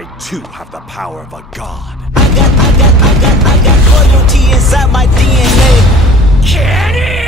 I too have the power of a god. I got, I got, I got, I got royalty inside my DNA. Kenny!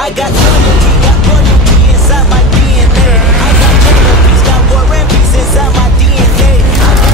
I got royalty, got royalty inside my DNA. I got general peace, got war and peace inside my DNA. I got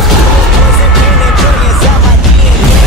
poison, pain, and joy inside my DNA.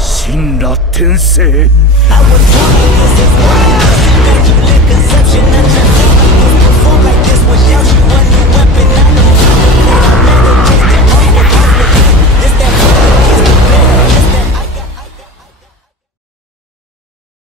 神羅天聖